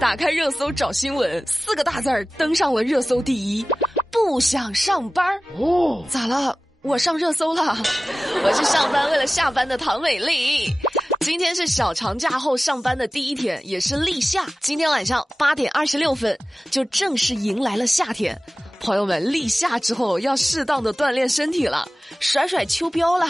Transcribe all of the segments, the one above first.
打开热搜找新闻，四个大字儿登上了热搜第一，不想上班儿哦？咋了？我上热搜了，我是上班为了下班的唐美丽。今天是小长假后上班的第一天，也是立夏。今天晚上八点二十六分，就正式迎来了夏天。朋友们，立夏之后要适当的锻炼身体了，甩甩秋膘了。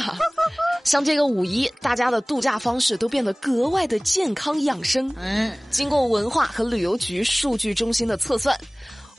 像这个五一，大家的度假方式都变得格外的健康养生。嗯，经过文化和旅游局数据中心的测算。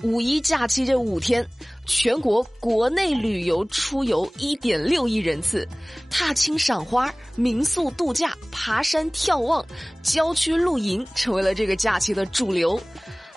五一假期这五天，全国国内旅游出游一点六亿人次，踏青赏花、民宿度假、爬山眺望、郊区露营，成为了这个假期的主流。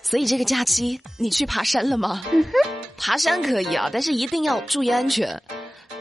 所以这个假期你去爬山了吗？爬山可以啊，但是一定要注意安全。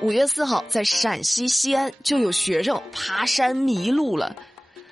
五月四号，在陕西西安就有学生爬山迷路了。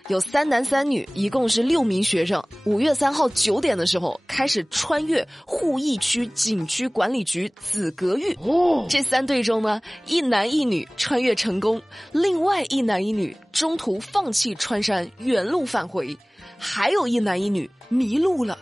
有三男三女，一共是六名学生。五月三号九点的时候，开始穿越鄠邑区景区管理局紫阁峪。哦，这三队中呢，一男一女穿越成功，另外一男一女中途放弃穿山，原路返回，还有一男一女迷路了，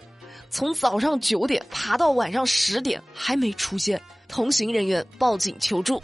从早上九点爬到晚上十点还没出现，同行人员报警求助，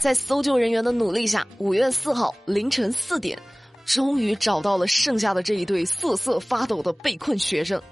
在搜救人员的努力下，五月四号凌晨四点。终于找到了剩下的这一对瑟瑟发抖的被困学生，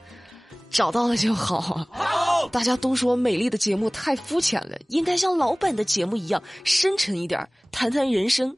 找到了就好。大家都说美丽的节目太肤浅了，应该像老板的节目一样深沉一点，谈谈人生。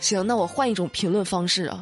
行，那我换一种评论方式啊。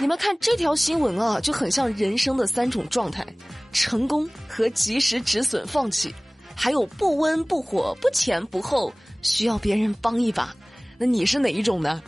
你们看这条新闻啊，就很像人生的三种状态：成功和及时止损放弃，还有不温不火、不前不后，需要别人帮一把。那你是哪一种呢？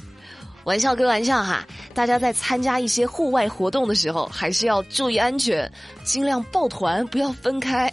玩笑归玩笑哈，大家在参加一些户外活动的时候，还是要注意安全，尽量抱团，不要分开。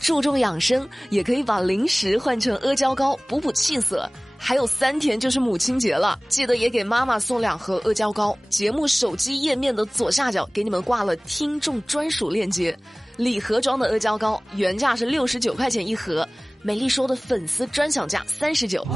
注重养生，也可以把零食换成阿胶糕，补补气色。还有三天就是母亲节了，记得也给妈妈送两盒阿胶糕。节目手机页面的左下角给你们挂了听众专属链接，礼盒装的阿胶糕原价是六十九块钱一盒。美丽说的粉丝专享价三十九。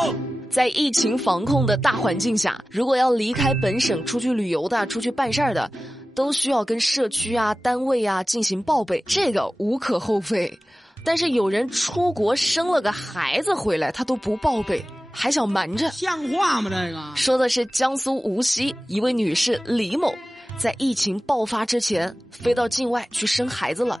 在疫情防控的大环境下，如果要离开本省出去旅游的、出去办事儿的，都需要跟社区啊、单位啊进行报备，这个无可厚非。但是有人出国生了个孩子回来，他都不报备，还想瞒着，像话吗？这个说的是江苏无锡一位女士李某，在疫情爆发之前飞到境外去生孩子了。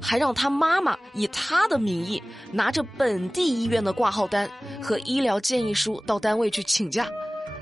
还让他妈妈以他的名义拿着本地医院的挂号单和医疗建议书到单位去请假。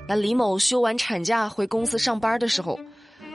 那李某休完产假回公司上班的时候，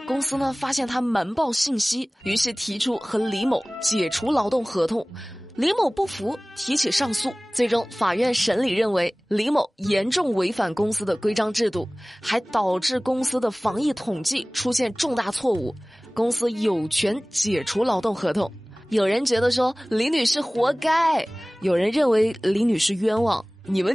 公司呢发现他瞒报信息，于是提出和李某解除劳动合同。李某不服，提起上诉。最终法院审理认为，李某严重违反公司的规章制度，还导致公司的防疫统计出现重大错误，公司有权解除劳动合同。有人觉得说李女士活该，有人认为李女士冤枉，你们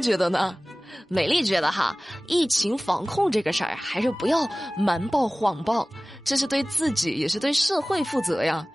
觉得呢？美丽觉得哈，疫情防控这个事儿还是不要瞒报谎报，这是对自己也是对社会负责呀。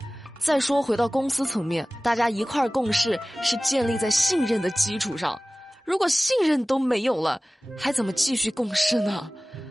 再说回到公司层面，大家一块儿共事是建立在信任的基础上，如果信任都没有了，还怎么继续共事呢？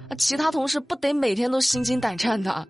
啊，其他同事不得每天都心惊胆战的。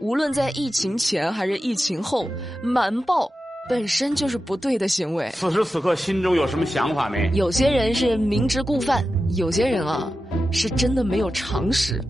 无论在疫情前还是疫情后，瞒报本身就是不对的行为。此时此刻，心中有什么想法没？有些人是明知故犯，有些人啊，是真的没有常识。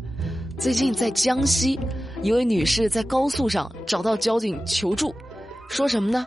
最近在江西，一位女士在高速上找到交警求助，说什么呢？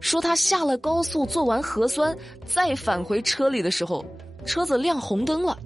说她下了高速做完核酸，再返回车里的时候，车子亮红灯了，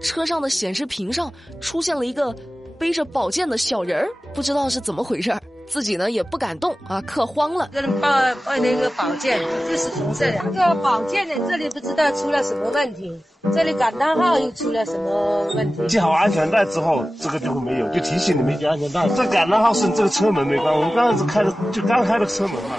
车上的显示屏上出现了一个。背着宝剑的小人儿，不知道是怎么回事儿，自己呢也不敢动啊，可慌了。这人抱抱那个宝剑，就是红色的。这个宝剑呢，这里不知道出了什么问题，这里感叹号又出了什么问题？系好安全带之后，这个就会没有，就提醒你们系安全带。这感叹号是这个车门没关，我们刚刚是开的就刚开的车门嘛。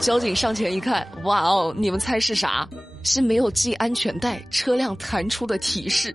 交警上前一看，哇哦，你们猜是啥？是没有系安全带，车辆弹出的提示。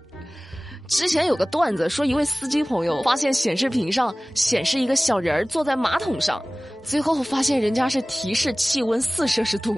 之前有个段子说，一位司机朋友发现显示屏上显示一个小人儿坐在马桶上，最后发现人家是提示气温四摄氏度。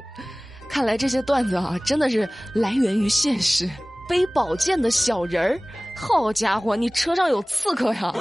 看来这些段子啊，真的是来源于现实。背宝剑的小人儿，好家伙，你车上有刺客呀！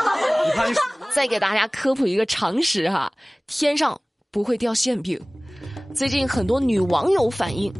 再给大家科普一个常识哈，天上不会掉馅饼。最近很多女网友反映，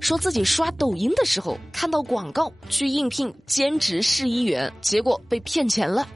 说自己刷抖音的时候看到广告去应聘兼职试衣员，结果被骗钱了。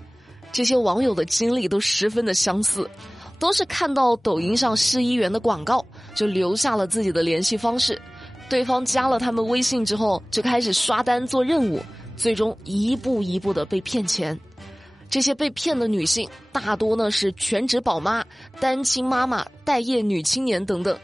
这些网友的经历都十分的相似，都是看到抖音上试衣员的广告就留下了自己的联系方式，对方加了他们微信之后就开始刷单做任务，最终一步一步的被骗钱。这些被骗的女性大多呢是全职宝妈、单亲妈妈、待业女青年等等。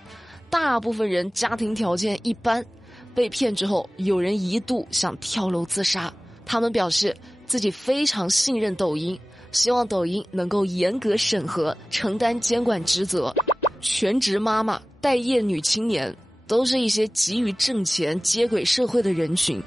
大部分人家庭条件一般，被骗之后，有人一度想跳楼自杀。他们表示自己非常信任抖音，希望抖音能够严格审核，承担监管职责。全职妈妈、待业女青年都是一些急于挣钱、接轨社会的人群，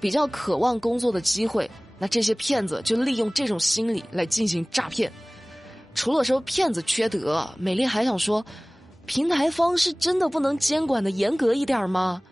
比较渴望工作的机会。那这些骗子就利用这种心理来进行诈骗。除了说骗子缺德，美丽还想说。平台方是真的不能监管的严格一点吗？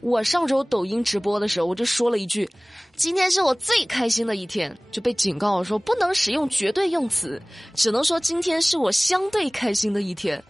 我上周抖音直播的时候，我就说了一句：“今天是我最开心的一天”，就被警告说不能使用绝对用词，只能说今天是我相对开心的一天。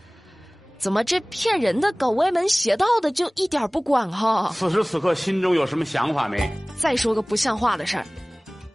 怎么这骗人的、搞歪门邪道的就一点不管哈？此时此刻心中有什么想法没？再说个不像话的事儿，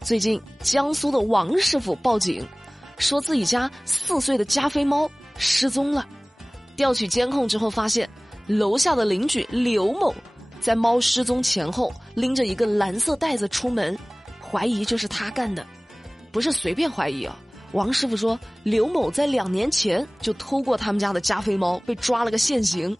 最近江苏的王师傅报警，说自己家四岁的加菲猫失踪了。调取监控之后，发现楼下的邻居刘某在猫失踪前后拎着一个蓝色袋子出门，怀疑就是他干的，不是随便怀疑啊。王师傅说，刘某在两年前就偷过他们家的加菲猫，被抓了个现行。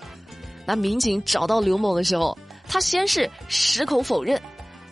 那民警找到刘某的时候，他先是矢口否认，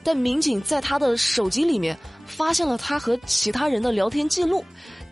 但民警在他的手机里面发现了他和其他人的聊天记录，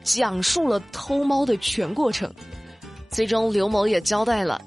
讲述了偷猫的全过程。最终，刘某也交代了，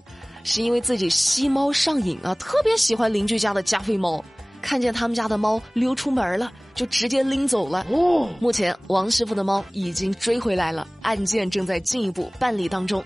是因为自己吸猫上瘾啊，特别喜欢邻居家的加菲猫，看见他们家的猫溜出门了，就直接拎走了。哦，目前王师傅的猫已经追回来了，案件正在进一步办理当中。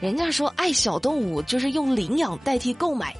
人家说爱小动物就是用领养代替购买，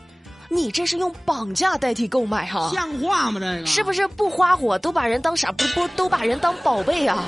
你这是用绑架代替购买哈？像话吗？这个是不是不花火都把人当傻不不都把人当宝贝啊？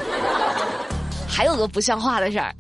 还有个不像话的事儿。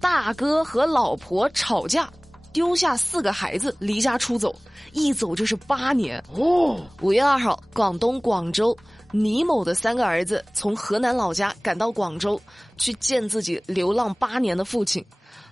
大哥和老婆吵架，丢下四个孩子离家出走，一走就是八年。哦，五月二号，广东广州，倪某的三个儿子从河南老家赶到广州，去见自己流浪八年的父亲，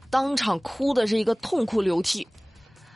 当场哭的是一个痛哭流涕。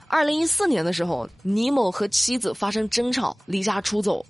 二零一四年的时候，倪某和妻子发生争吵，离家出走，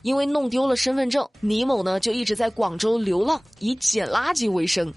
因为弄丢了身份证，倪某呢就一直在广州流浪，以捡垃圾为生。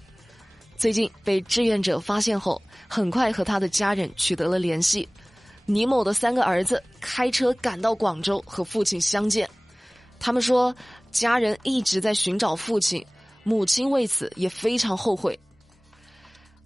最近被志愿者发现后，很快和他的家人取得了联系。倪某的三个儿子开车赶到广州和父亲相见。他们说，家人一直在寻找父亲，母亲为此也非常后悔。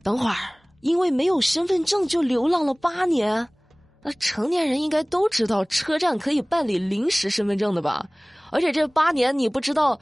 等会儿，因为没有身份证就流浪了八年，那成年人应该都知道车站可以办理临时身份证的吧？而且这八年你不知道，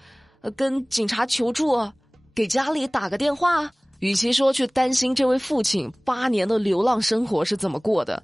跟警察求助，给家里打个电话。与其说去担心这位父亲八年的流浪生活是怎么过的，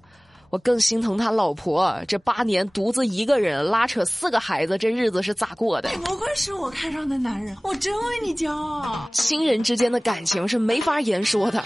我更心疼他老婆这八年独自一个人拉扯四个孩子，这日子是咋过的？你不愧是我看上的男人，我真为你骄傲。亲人之间的感情是没法言说的，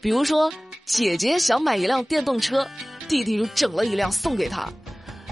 比如说姐姐想买一辆电动车，弟弟就整了一辆送给她。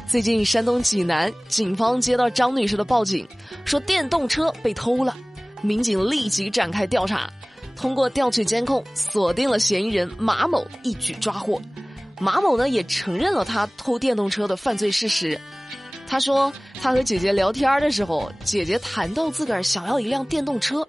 最近山东济南警方接到张女士的报警，说电动车被偷了，民警立即展开调查。通过调取监控，锁定了嫌疑人马某，一举抓获。马某呢也承认了他偷电动车的犯罪事实。他说，他和姐姐聊天的时候，姐姐谈到自个儿想要一辆电动车，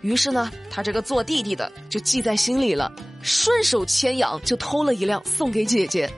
于是呢，他这个做弟弟的就记在心里了，顺手牵羊就偷了一辆送给姐姐。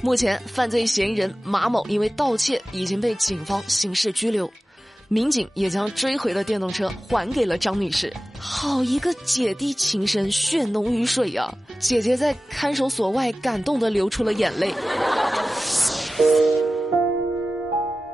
目前，犯罪嫌疑人马某因为盗窃已经被警方刑事拘留。民警也将追回的电动车还给了张女士。好一个姐弟情深，血浓于水呀！姐姐在看守所外感动的流出了眼泪。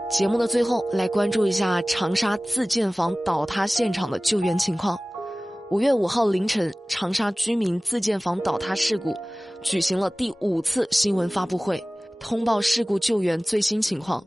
节目的最后，来关注一下长沙自建房倒塌现场的救援情况。五月五号凌晨，长沙居民自建房倒塌事故举行了第五次新闻发布会，通报事故救援最新情况。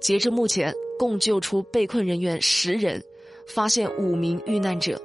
截至目前。共救出被困人员十人，发现五名遇难者。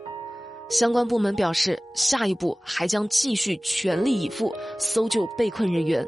相关部门表示，下一步还将继续全力以赴搜救被困人员，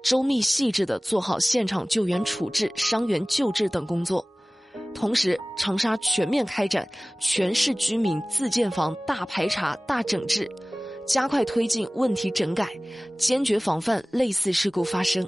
周密细致地做好现场救援处置、伤员救治等工作。同时，长沙全面开展全市居民自建房大排查、大整治，加快推进问题整改，坚决防范类似事故发生。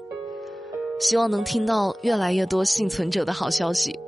希望能听到越来越多幸存者的好消息，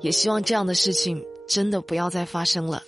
也希望这样的事情真的不要再发生了。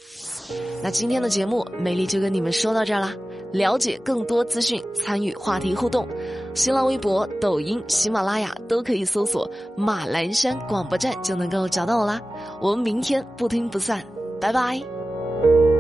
那今天的节目，美丽就跟你们说到这儿啦。了解更多资讯，参与话题互动，新浪微博、抖音、喜马拉雅都可以搜索“马栏山广播站”就能够找到我啦。我们明天不听不散，拜拜。